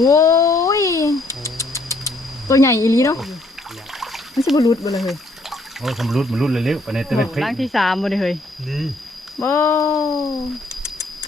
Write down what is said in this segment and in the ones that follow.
โว้ยตัวใหญ่อีหลีเนาะมันสิบ่หลุดบ่เลยเฮ้ยโอ้สำรุดมันรุดเลยเร็วไปในตะเวนพริกล้างที่สามบ่เลยเฮ้ยนี่โอ้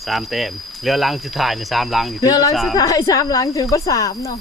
สามแต้มเรือลังสุดท้ายในสามลังอยู่เรือล้างที่สุดท้ายสามล้างถือบ่สามเนาะ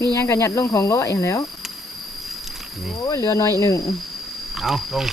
มีหยังก็ยัดลงของร้อยอย่างแล้วนี่โอ้ยเหลือน้อยหนึ่งเอาลง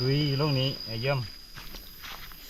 ดุยลงนี้ไอ้เยี่ยม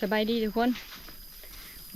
สบายดีทุกคน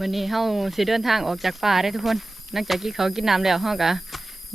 วันนี้เฮาสิเดินทางออกจากป่าได้ทุกคน หลังจากกินเขาวกินน้ำแล้วเฮาก็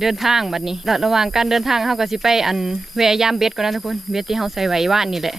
เดินทางบัดนี้ระระหว่างการเดินทางเฮาก็สิไปอันแวะยามเบ็ดก่อนนะทุกคนเบ็ดที่เฮาใส่ไว้ว่านนี่แหละ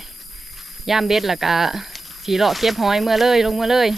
ยามเบ็ดแล้วก็สีเลาะเก็บหอยเมื่อเลยลงเมื่อเลย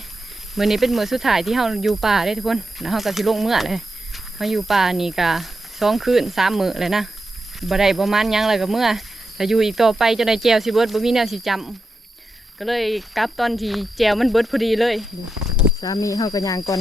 มื้อนี้เป็นมื้อสุดท้ายที่เฮาอยู่ป่าได้ทุกคนแล้วเฮาก็สิลงเมื่อเลยเฮาอยู่ป่านี่ก็สองคืนสามมื้อเลยนะบ่ได้ประมาณหยังเลยก็เมื่อแต่อยู่อีกต่อไปจนได้แจวสิเบิดบ่มีแนวสิจำก็เลยกลับตอนที่แจวมันเบิดพอดีเลย สามีเขากระยางก่อน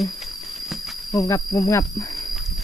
งมงับงมงับ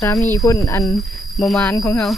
สามีคนอันบมานของเขา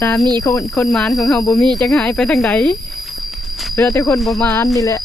สามีคนคนมานของเขาบ่มีจังหายไปทางใดเหลือแต่คนบมานนี่แหละ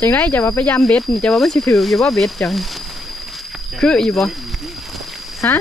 จังไรจะว่าพยายามเบ็ดนี่จะว่ามันสิถืออยู่ว่าเบ็ดจังคืออยู่บ่ฮะ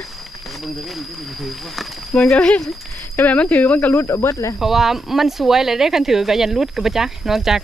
เบิ่งตะเวนที่มันจะถือนก็เป็นก็แบบมันถือมันก็รุดเอาเบิดเลยเพราะว่ามันสวยเลยได้คันถือก็ยันรุดกับประจักนอกจาก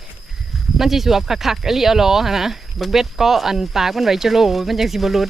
มันสิสวบคักๆอลิเอาล้อหั่นะบักเบ็ดก็อันปากมันไหวจะโลมันจังสิบรุด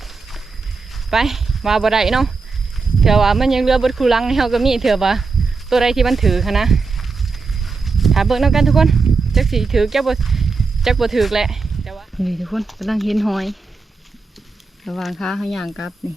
ไปมาบ่ได้เนาะเถื่อว่ามันยังเหลือบดคูลังให้เฮาก็มีเถื่อว่าตัวใดที่มันถือหั่นนะถามเบิ่งนำกันทุกคนจักสิถือแจักบ่จักบ่ถือแหละแต่ว่านี่ทุกคนกำลังเห็นหอยระว่างขาเขย่างกลับนี่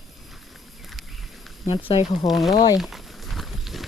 งัดใส่ของร้อย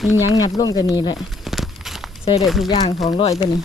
มียังงัดลงตัวนี้แหละใส่ได้ทุกอย่างของร้อยตัวนี้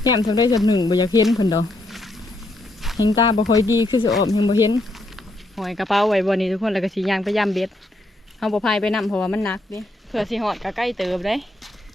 แก้ มทำได้จนหนึ่งบ่อยากเห็นเพิ่นดอกเห็นตาบ่ค่อยดีคือสิออมยังบ่เห็นหอยกระเป๋าไว้บ่นี้ทุกคนแล้วก็สิยางไปย่ำเบ็ดเฮาบ่พายไปนํเพราะว่ามันหนักเด้เพื่อสิฮอดก็ใกล้เติบได้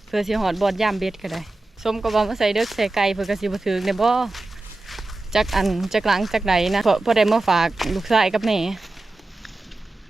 เพื่อสิฮอดบอดย่ำเบ็ดก็ได้สมกับว่ามาใส่เด็กใส่ไก่เพื่อก็สิบ่ถึกเด้บ่จากอันจากหลังจากไหนนะเพราะพอได้มาฝากลูกชายกับแม่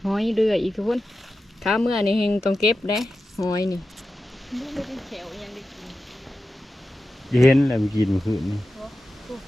หอยเรืออีกทุกคนข้าเมื่อนี่เฮงต้องเก็บได้หอยนี่ เห็นแล้วมันกินเมื่อคืนนี่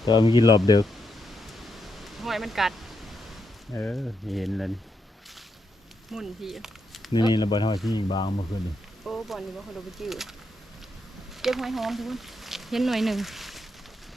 แตอนมันกินรอบเดียวหอยมันกัด เออเห็นแล้วนี่หมุนทีนี่นี่ระเบิดหอยที่บางเมื่อคืนนี่โอ้บอลนี่บอคนเราไปจื้อเก็บหอยหอมทุกคนเห็นหน่อยหนึ่ง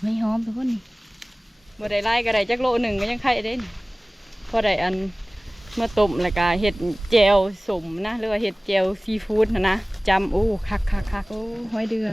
หอยหอมทุกคนนี่บ่ได้ไล่ก็ได้จักโลหนึ่งก็ยังไข่ได้นี่พอได้อันเมื่อต้มแล้วก็เห็ดแจวสมนะหรือว่าเห็ดแจวซีฟู้ดนะนะจำโอ้คักคักคักโอ้หอยเดือ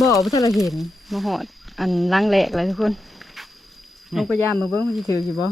บ่บ่ทันเราเห็นมาหอด อันล้างแหลกเลยทุกคนลงไปย่ามมือเบิ้งมันสิถืออยู่บ่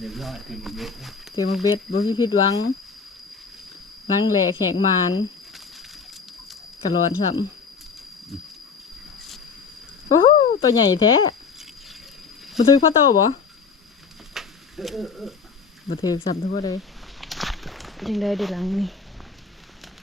เรียบร้อยกินเยอะถือมาเบ็ดบ่มีผิดหวังล้างแหลกแขกมานกระร้อนซ้ำโอ้โหตัวใหญ่แท้บ่ถือพ่อโตบ่บ่ถือซ้ำทุกคนเลยจังได้ได้หลังนี่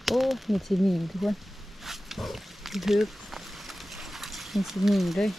โอ้มีสิมีทุกคน บ่ถือนี่สิมีด้วย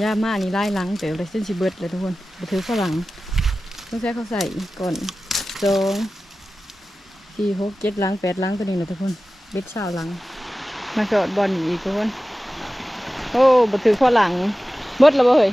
ย่ามานี่ไล่หลังเต๋อเลยเส้นสิเบิดเลยทุกคนไปถือฝรั่งต้องใช้เขาใส่ก่อนสองสี่หกเจ็ดหลังแปดหลังตัวนี้นะทุกคนเบ็ดเช้าหลัง มาจอดบอลอีกทุกคนโอ้บถือฝรั่งเบิดแล้วบ่เฮ้ย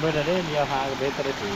เบิดได้เดียวหากับเบ็ดก็ได้ถือ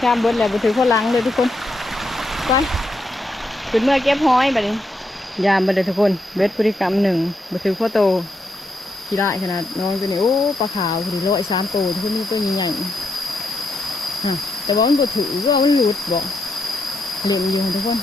ชามเบิดแล้วบถือฝรั่งเลยทุกคนไปขึ้นเมื่อเก็บห้อยแบบนี้ ยามบันไดทุกคนเบ็ดพฤติกรรมหนึ่งบถือพ่อโตที่ได้ขนาดน้องตัวนี้โอ้ปลาขาวพอดีร้อยสามตัวทุกคนนี่ตัวใหญ่ๆฮะแต่ว่ามันบ่ถือว่ามันหลุดบอกเล่นอยู่ทุกคน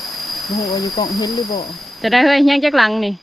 โอ้โหว่าอยู่กล่องเห็นหรือบ่จะได้เฮ้ยยังจักหลังนี่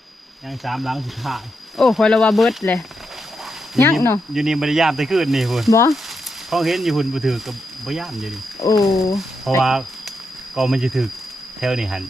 ยังสามลังสุดท้ายโอ้คอยละว่าเบิดเลยยังเนาะอยู่นี่บริยามแต่คืนนี่คุณบ่เขาเห็นอยู่หุ่นบ่ถือกับบริยามอยู่นี่โอ้เพราะว่าก็มันจะถือแถวนี่หัน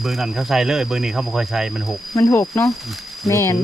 เบื้องนั้นเขาใส่เลย เบื้องนี้เขาไม่ค่อยใส่มันหกมันหกเนาะแมน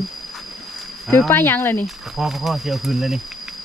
ถือป้ายยังเลยนี่พ่อพ่อเสียวคืนแล้วนี่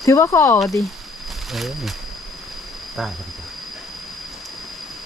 ถือว่าข้อดิเออนี่ตายครับจ้ะ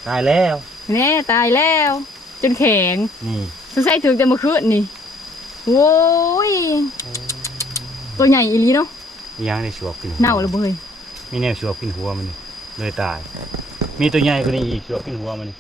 ตายแล้วแน่ตายแล้ว จนแข็งนี่สงสัยถึงแต่เมื่อคืนนี่โว้ยตัวใหญ่อีหลีเนาะมียังในชวบกินหัวเน่าแล้วเบยมีแนวชวบกินหัวมันนี่เลยตาย มีตัวใหญ่กว่านี้อีกชวบกินหัวมันนี่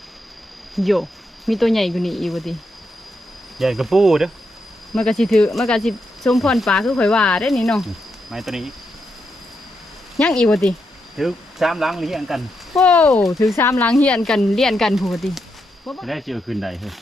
โย มีตัวใหญ่กว่านี้อีกวะดิใหญ่กระปูเด้อมันก็สิถือมันก็สิสมพรปลาคือข่อยว่าได้นี่เนาะไม้ตัวนี้ยังอีกว่าติถือสามหลังเลี้ยงกันโอ้ถือสามหลังเฮียนกันเลียนกันพูดติจะได้เจอคืนใดเฮ้ย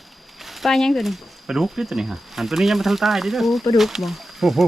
ปลายังตัวนี้ปลาดุกด้วยตัวนี้ฮะอันตัวนี้ยังมาทางใต้เด้อเด้อโอ้ปลาดุกบ่โอ้โห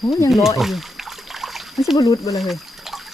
โอ้ยังรออยู่มันสิบ่หลุดบ่ล่ะเฮ้ย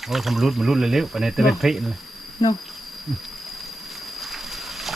โอ้ทำรุดมันรุดเลยเร็วอันนี้จะเป็นเพลนเลยเนาะ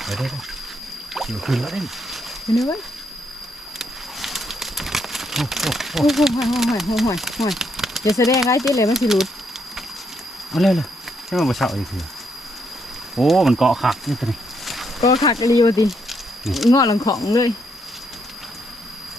ไปได้ได้เจอคืนแล้วเด้เห็นไหมเว้ยโอ้โหโอ้โหห่วยห่วยห่วยห่วยห่วยอย่าแสดงไอ้ติเลยมันสิหลุดเอาเลยเลยใช่ไหมมาเช่าอีกทีโอ้ มันเกาะขักนี่ตัวนี้ก็คักอีหลีว่าติอืมงอหลังของเลย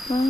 ว้าว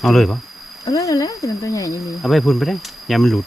เอาเลยปะเอาเลยเอาแล้วเป็นตัวใหญ่อีหลีเอาไปพุ่นไปได้อย่ามันหลุด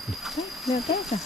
เร็วแก่จ้ะ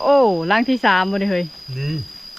โอ้ลังที่สามบ่ได้เฮ้ยนี่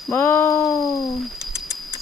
โอ้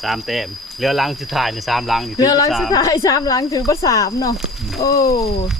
สามแต้มเรือลังสุดท้ายเนี่ยสามลังนี่เรือลังสุดท้ายสามลังถือว่าสามเนาะโอ้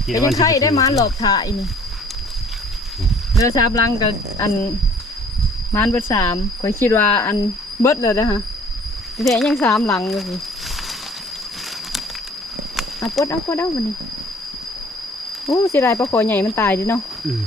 คิดแต่ว่ามัยันงสิไข่ไปถึงได้มานหลอกถ่ายนี่เรือสามลังกับอันมานเบิดสามข่อยคิดว่าอันเบิดเลยนะฮะแต่ยังสามหลังอยู่สิเอาปลดเอาปลดเอาวันนี้โอ้สิไรปลาขอใหญ่มันตายดิเนาะอืม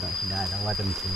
ได้ได้แล้วว่าจะมันถึง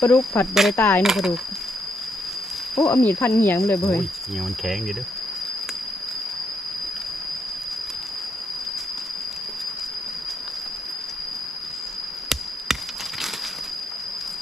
ปลาดุกผัดบริตายเนาะปลาดุก โอ้เอามีดพันเหียงมาเลยเบโอ้ยยเหนียวมันแข็งดีเด้อ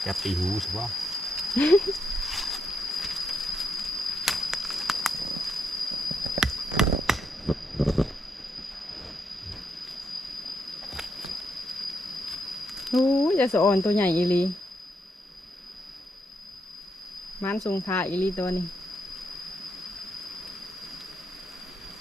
จับตีหูสิว่าโอ้ยจะสะอ่อนตัวใหญ่อีหลี มันสูงทาอีหลีตัวนี้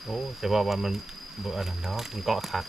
โอ้แต่ว่าวันมันเบื่อหนังดอกมันเกาะขัก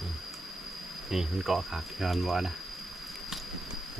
นี่นี่มันเกาะขักเงินว่านะ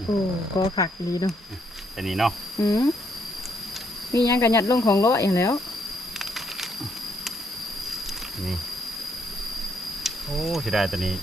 โอ้ก็ขักอีหลีเนาะแต่นี่เนาะอืมมีหยังกันยัดลงของร้อยอย่างแล้ว นี่ โอ้เสียดายตัวนี้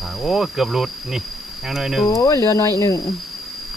อ่าโอ้ เกือบหลุดนี่ ยังหน่อยหนึ่งโอ้ยเหลือหน่อยหนึ่ง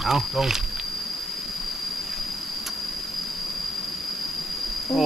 เอาลง โอ้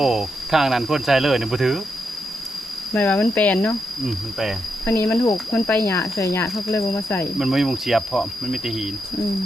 ทางนั้นคนใช้เลยเนี่ยบ่ถือหมายว่ามันแปลนเนาะอืมมันแปลทางนี้มันถูกมันไปหยาใส่หยาเขาก็เลยบ่มาใส่มันไม่มีวงเสียบเพราะมันมีแต่หินอืม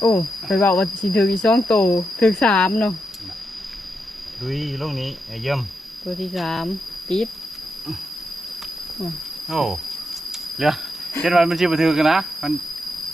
โอ้ไปบอกว่าสิถืออีกสองโตวถือสามเนาะดุยลงนี้ไอ้เยี่ยมตัวที่สามปิดโอ้เรือ เจ็ดวันมันชิบถือกันนะ มัน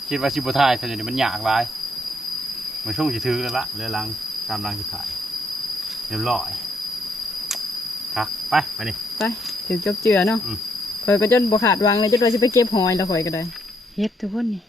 คิดว่าชิบทายแต่เดี๋ยวนี้มันยากหลายมันช่วงสิถือแล้วละเรือลังตามลังที่ขายเรียบร้อยครับไปไปนี่ไปถือจบเจือเนาะอืมข่อยก็จนบ่ขาดวางเลยจนว่าสิไปเก็บหอยแล้วข่อยก็ได้เฮ็ดทุกคนนี่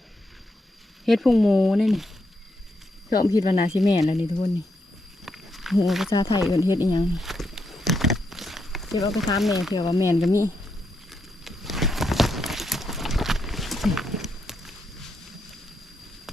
เฮ็ดพุงโมนี่นี่เพิ่มผิดว่านาสิแม่นแล้วนี่ทุกคนนี่โหภาษาไทยเอิ้นเฮ็ดอีหยังนี่เดี๋ยวเอาไปถามแม่เผื่อว่าแม่นก็มี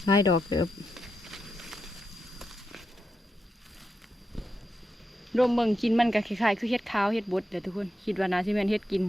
ลายดอกเติบรวมเบิ่งกินมันก็คล้ายๆคือเฮ็ดขาวเฮ็ดบดเด้อทุกคนคิดว่านาสิแม่นเฮ็ดกิน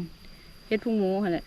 เฮ็ดพุงหมูหั่นแหละ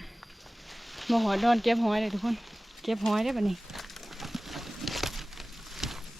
มาหอดอนเก็บหอยเลยทุกคน เก็บหอยได้ปะนี่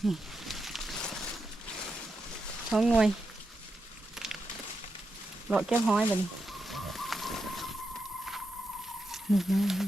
นี่ท้องหน่วยเลาะเก็บหอยปะนี่นี่น้อง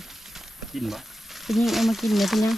กินบ่เป็นยังเอามากินเนี่ยเป็นยัง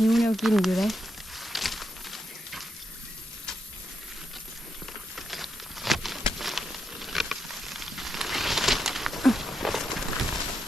หิวแนวกินอยู่เลย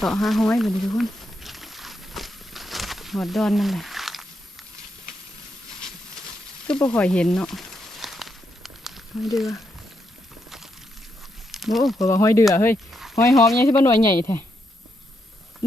ต่อห้าห้อยไปเลยทุกคนหอดดอนนั่นแหละคือบ่ค่อยเห็นเนาะห้อยเดือโอ้โหว่าห้อยเดือเฮ้ยห้อยหอมยังที่บ้าหน่วยใหญ่แท้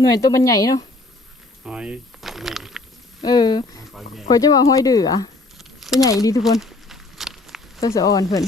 หน่วยตัวมันใหญ่เนาะหอย เออปลาแย่ข่อยจะมาห้อยเดือตัวใหญ่ดีทุกคนเพื่อสะอ่อนเพิ่น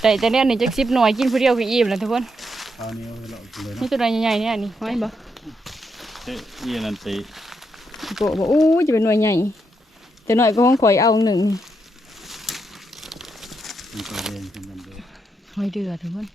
แต่แต่เนี่ยนี่จักสิบหน่วยกินผู้เดียวก็อิ่มแล้วทุกคนเอานี้เอาไปเลาะกินเลยนี่เนาะตัวใหญ่ๆเนี่ยนี่ห้อยบ่เอ๊ะเยี่ยนันตีโกะบอกอู้จะเป็นหน่วยใหญ่แต่หน่อยก็ของข่อยเอาหนึ่งมันก็เรียนขึ้นกันเด้อห้อยเดือทุกคน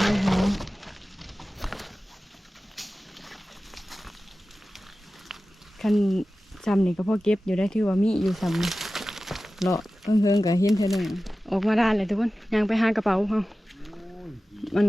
ห้อยหอม คันจำนี่ก็พอเก็บอยู่ได้ถือว่ามีอยู่ซ้ำนี่เลาะเพิ่งเพิ่งกับเห็นเท่านึงออกมาด้านเลยทุกคนยางไปหากระเป๋าเขามัน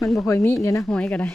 มันบ่ค่อยมีเดี๋ยวนะหอยก็ได้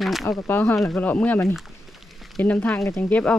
ยางเอากระเป๋าเขาแล้วก็เลาะเมื่อมันนี่เห็นนำทางก็จังเก็บเอา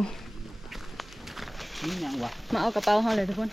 นี่ยังวะมาเอากระเป๋าเขาเลยทุกคน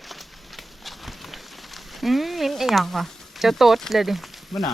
อืมมิ้นอีหยังวะเจะโตดเลยดิมันหนา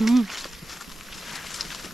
อืม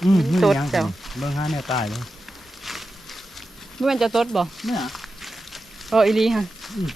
อืมสดเจ้าเบิ่งห้าแนวตายเลย บ่แม่นจะตดบ่เนี่ยโอ้อีหลีค่ะอืม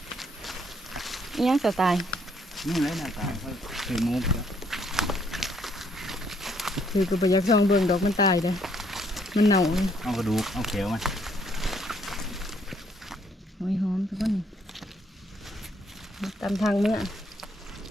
อีหยังสไตล์นี่เลยแนวตายเขาเคยมูฟแล้วคือก็บ่อยากซองเบิ่งดอกมันตายเด้อมันเน่าเลยเอากระดูกเอาเขียวมาหอยหอมทุกคนตามทางเมื่อ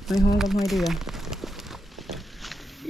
หอยหอมกับหอยเดือ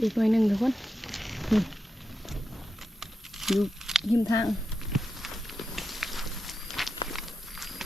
อีกหน่อยหนึ่งทุกคนนี่อยู่ริมทาง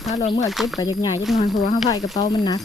ถ้าเราเมื่อเก็บไปจากใหญ่จักหน่อยเพราะว่าเขาพายกระเป๋ามันหนัก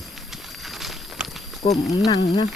กลมหนังนะ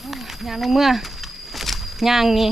โอ้ยย่างลงเมื่อย่างนี่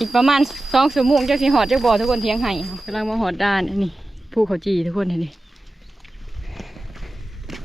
อีกประมาณสองชั่วโมงจะสิหอดจะบ่อทุกคนเทียงไห้เขากำลังมาหอดด้านอันนี้ผู้เขาจีทุกคนเห็นดิ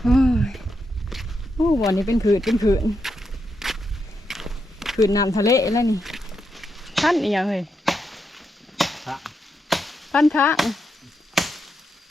โอ้ยโอ้บ่อนี้เป็นผืดเป็นผืนผืนน้ำทะเลแล้วนี่ท่านอีหยังเลยพระท่านทา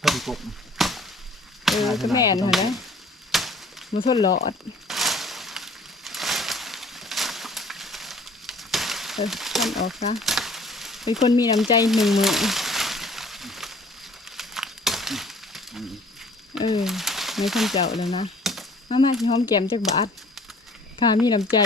งต้นกบเออก็แม่นเหรอนะมาทนหลอดเออท่านออกซะเป็นคนมีน้ำใจหนึ่งมือเออไม่ทำเจ้าแล้วนะมามาสิหอมแก้มจากบาทข้ามีน้ำใจ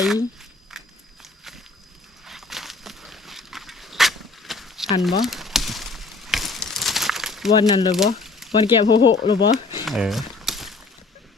หันบ่วันนั้นเลยบ่ วันแก้มโหโหเลยบ่เออ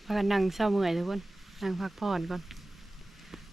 พากันนั่งเศร้าเมื่อยทุกคนนั่งพักผ่อนก่อน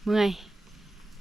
เมื่อย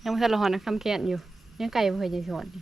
ยังไม่ทันละหอนนักทำแคนอยู่ ยังไก่บ่เคยจะสอนดิ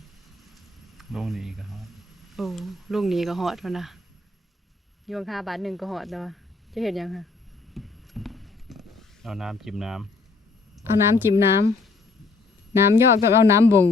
ลงนี่ก็ฮอดโอ้ลูกนี้ก็หอดแล้วนะยวงค่าบาทหนึ่งก็หอดแล้วจะเห็นยังคะเอาน้ำจิ้มน้เอาน้ำจิ้มน้ำน้ำยอกต้องเอาน้ำบ่ง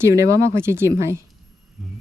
จิ้มได้บ่มากกว่าสิจิ้มให้ำอืม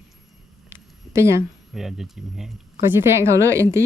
เป็นหยังพยายามจะจิ้มแห้งก็สิแทงเขาเลยเอ็นติ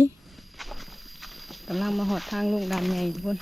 กำลังมาหอดทางลุงดำไงทุกคน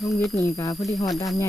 ลุงวิทย์นี่กะพอดีหอดดำไง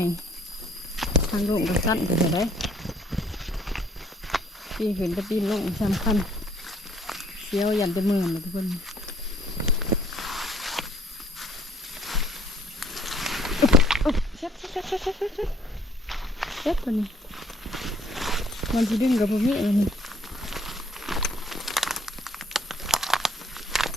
ทางลุงกับสั้นก็จะได้ปีนขึ้นจะปีนลงสำคัญเสียวยันจะมือนะทุกคนอุ๊บเช็ดเช็ดเช็ดเช็ด เช็ดเช็ดเช็ดตัวนี้มันที่ดึงกับพวกนี้เลยนี่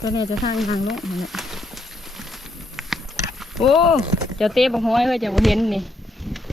ตัวนี้จะสร้างทางลงนั่นแหละโอ้เจะเตะบักห้อยเฮ้ยเจะบ่เห็นนี่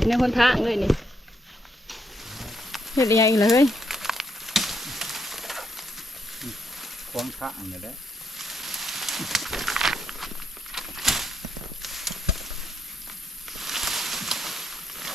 ในคนทางเลยนี่เห็ดอะไรอีกเลยเฮ้ยควงข้างเลยแหละ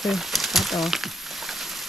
เออตัดออก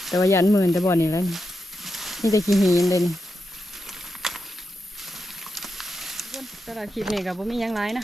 แต่ว่ายันหมื่นแต่บ่อนี่แล้วนี่นี่จะขี้หินเลยนี่สำหรับคลิปนี้กับผมมียังไรนะ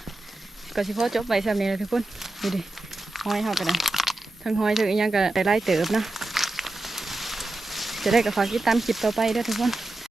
ก็สิพอจบไปสำเนียงทุกคนดูดิห้อยเฮากันนะทั้งห้อยทั้งยังก็ได้ไล่เติบนะจะได้กับฝากติดตามคลิปต่อไปด้วยทุกคน